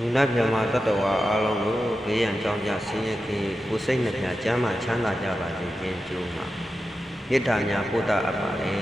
လူနာမြမတတ္တဝါအားလုံးကိုဘေးရန်ကြောင်းကြဆင်းရဲခြင်းကိုယ်စိတ်နှပြကျမ်းမှချမ်းသာကြပါစေခြင်းကျိုးမှာမေတ္တာများပို့တာအပ်ပါလေ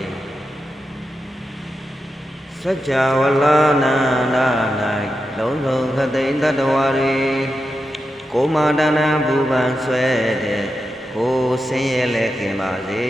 စัจ java လာနန္ဒ၌လုံးစုံခသိန်းတတ္တဝါတွေကိုယ်မာတနာဘူပန်ဆွဲတဲ့ကိုယ်ဆင်းရဲလဲခင်ပါစေ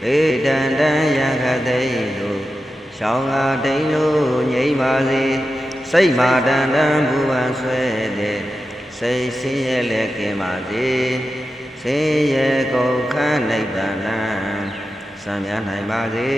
ဘေးတန်တန်ရခသိန်းတို့ရှောင်းကားတိန်လို့ငြိမ့်ပါစေ စိတ်မာတန်တန်ဘူပန်ဆွဲတဲ့စိတ်ဆင်းရဲလဲကင်ပါစေဆင်းရဲကုန်ခန်းနိဗ္ဗာန်စံမြနိုင်ပါစေ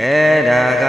အဲ့ဒါက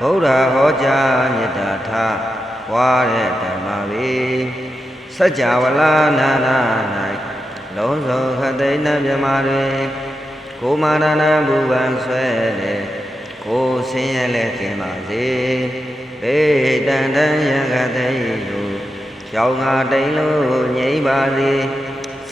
ဗုဒ္ဓဟောကြားမေတ္တာထားွားတဲ့ဓမ္မပဲစัจ java လာနာနာ၌လုံးစုံခသိန်းမြမတွေကိုမာရဏဘူပန်ဆွဲတဲ့ကိုဆင်းရဲလဲကင်ပါစေ ဘေးတန်တန်ရကတိတို့ကြောင်းငါတိန်လို့ငြိမ့်ပါစေ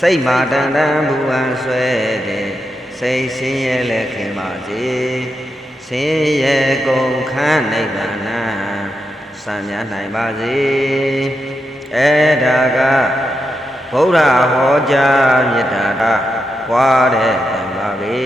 စိတ်မာတန်တန်ဘူဝံဆွဲတဲ့စိတ်ဆင်းရဲလဲခင်ပါစေဆင်းရဲကုန်ခန်းနိဗ္ဗာန်စံမြနိုင်ပါစေအဲ့ဒါကဗုဒ္ဓဟောကြားမေတ္တာကွားတဲ့ဓမ္မပဲ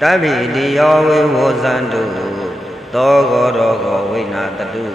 တဗ္ဗိတိယောဝေဝဇန္တု သောကောရောကောဝိနာတတု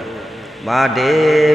မာတေ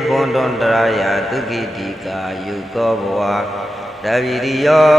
ဘွန်တွန်တရာယသုကိတိကာယုကောဘဝတဗိတိယော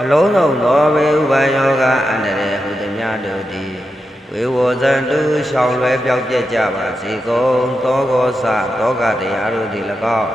အလုံးစုံသောဘေဥပယောဂအန္တရေဟုသမျှတို့သည်ဝေဝဇန္တုရှောင်လွဲပြောက်ပြက်ကြပါစေကုန်သောကောစသောကတရားတို့သည်၎င်း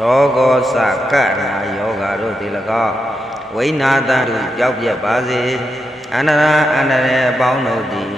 ရောဂောစကရဏယောဂါတို့သည်၎င်းဝိနာတံတို့ပြောက်ပြက်ပါစေအန္တရာအန္တရေအပေါင်းတို့သည်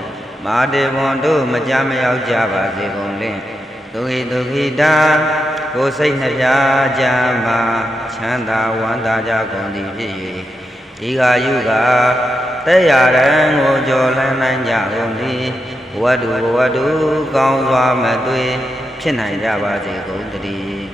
မာတေဘွန်တို့မကြမရောက်ကြပါစေကုန်လင်ဒုဟိဒုခိတာကိုယ်စိတ်နှပြကြမှာချမ်းသာဝမ်းသာကြကုန်သည်ဖြစ်၍ဒီဃာယုကတဲ့ရရန်ကိုကြော်လန်းနိုင်ကြကုန်သည်ဝတ္တုဝတ္တုကောင်းစွာမသွေဖြစ်နိုင်ကြပါစေကုန်တည်း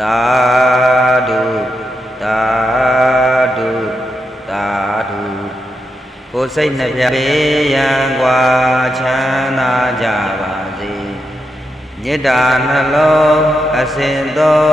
သာဓုသာဓုသာ စိတ်နှပြဘေးရန်ကွာချမ်းသာကြပါစေမေတ္တာနှလုံးအစဉ်သော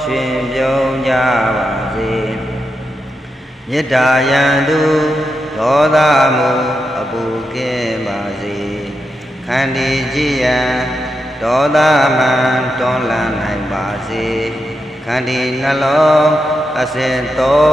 ရှင်ပြုံးကြပါစေမေတ္တာယံသူဒေါသမူအပူကင်းပါစေခန္တီကြည်ယံဒေါသမံတွန်းလှန်နိုင်ပါစေခန္တီနှလုံးအစဉ်သော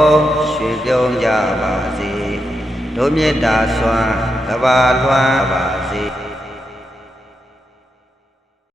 ရှင်ပြုံးကြပါစေ တို့မေတ္တာစွမ်းကဘာလွှမ်းပါစေ